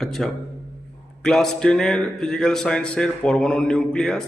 আচ্ছা ক্লাস টেনের ফিজিক্যাল সায়েন্সের পরমাণু নিউক্লিয়াস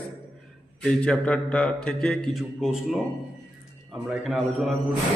এই চ্যাপ্টারটা থেকে কিছু প্রশ্ন আমরা এখানে আলোচনা করছি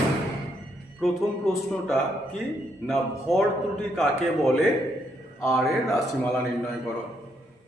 প্রথম প্রশ্নটা কি? না, ভর ত্রুটি কাকে বলে? আর এর রাশিমালা নির্ণয় করো।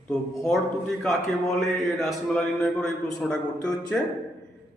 তো ভর ত্রুটি কাকে বলে? এর রাশিমালা নির্ণয় করো, এই প্রশ্নটা করতে হচ্ছে।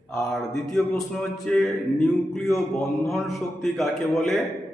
আর দ্বিতীয় প্রশ্ন হচ্ছে নিউক্লিয় বন্ধন শক্তি কাকে বলে?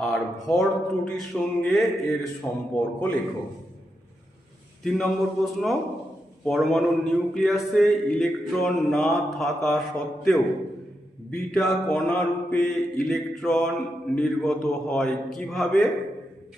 আর ভর ত্রুটির সঙ্গে এর সম্পর্ক লেখো। তিন নম্বর প্রশ্ন পরমাণু নিউক্লিয়াসে ইলেকট্রন না থাকা সত্ত্বেও বিটা কণা রূপে ইলেকট্রন নির্গত হয় কীভাবে?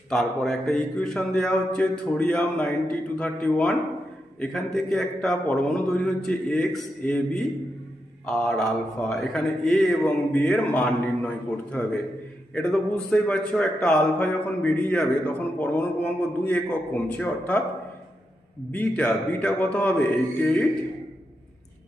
তারপর একটা ইকুয়েশন দেওয়া হচ্ছে thorium ninety two thirty one এখান থেকে একটা পরমাণু তৈরি হচ্ছে এক্স এ বি আর আলফা। এখানে এ এবং বি এর মান নির্ণয় করতে হবে। এটা তো বুঝতেই পারছ, একটা আলফা যখন বেরিয়ে যাবে, তখন পরমাণু ক্রমাঙ্ক দুই একক কমছে, অর্থাৎ বিটা। বিটা কত হবে? এইট এইট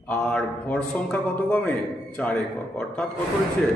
আর ভর সংখ্যা কত কমে? চার একক। অর্থাৎ কত হচ্ছে?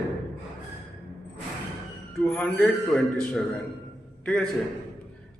টু হান্ড্রেড টোয়েন্টি সেভেন ঠিক আছে?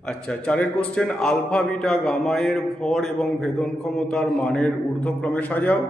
আচ্ছা চারের কোশ্চেন আলফা, বিটা গামায়ের ভর এবং ভেদন ক্ষমতার মানের ঊর্ধ্বক্রমে সাজাও।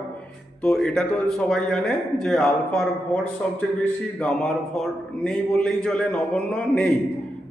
তো এটা তো সবাই জানে যে আলফার ভর সবচেয়ে বেশি, গামার ভর নেই বললেই চলে, নগণ্য নেই,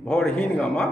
ভরহীন গামা।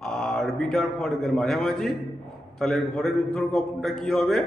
আর বিটার ভর এদের মাঝামাঝি। তাহলে ভরের ঊর্ধ্বক্রমটা কি হবে?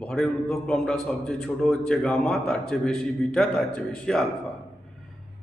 ভরের ঊর্ধ্বক্রমটা সবচেয়ে ছোট হচ্ছে গামা, তার চেয়ে বেশি বিটা, তার চেয়ে বেশি আলফা।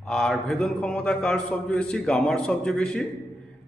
আর ভেদন ক্ষমতা কার সবচেয়ে বেশি? গামার সবচেয়ে বেশি,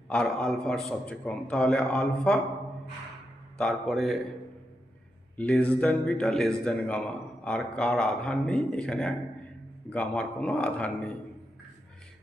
আর আলফার সবচেয়ে কম। তাহলে আলফা, তারপরে less than beta less than gamma আর কার আধার নেই? এখানে গামার কোনো আধার নেই।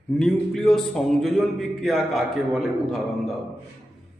নিউক্লিয় সংযোজন বিক্রিয়া কাকে বলে? উদাহরণ দাও।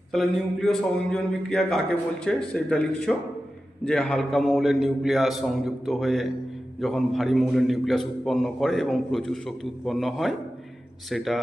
তাহলে নিউক্লিয় সংযোজন বিক্রিয়া কাকে বলছে? সেটা লিখছো। যে হালকা মৌলের নিউক্লিয়াস সংযুক্ত হয়ে যখন ভারী মৌলের নিউক্লিয়াস উৎপন্ন করে এবং প্রচুর শক্তি উৎপন্ন হয়, সেটা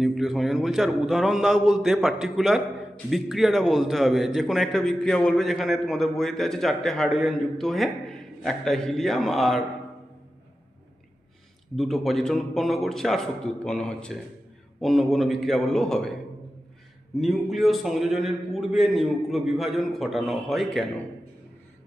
নিউক্লিয় সংযোজন বলছে। আর উদাহরণ দাও বলতে পার্টিকুলার বিক্রিয়াটা বলতে হবে। যে কোনো একটা বিক্রিয়া বলবে যেখানে তোমাদের বইতে আছে চারটে হাইড্রোজেন যুক্ত হয়ে একটা হিলিয়াম আর দুটো পজিট্রন উৎপন্ন করছে আর শক্তি উৎপন্ন হচ্ছে। অন্য কোনো বিক্রিয়া বললেও হবে। নিউক্লিয় সংযোজনের পূর্বে নিউক্লিয় বিভাজন ঘটানো হয় কেন?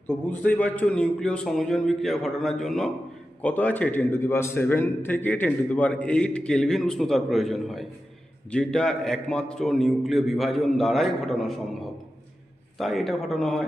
তো বুঝতেই পারছ, নিউক্লিয় সংযোজন বিক্রিয়া ঘটানোর জন্য কত আছে? টেন টু দি সেভেন থেকে ten to the power eight kelvin উষ্ণতার প্রয়োজন হয়। যেটা একমাত্র নিউক্লিয় বিভাজন দ্বারাই ঘটানো সম্ভব। তাই এটা ঘটানো হয়।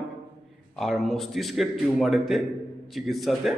আর মস্তিষ্কের টিউমারেতে, চিকিৎসাতে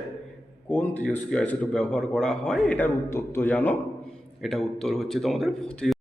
কোন তেজস্ক্রিয় আইসোটোপ ব্যবহার করা হয়, এটার উত্তর তো জানো। এটা উত্তর হচ্ছে তোমাদের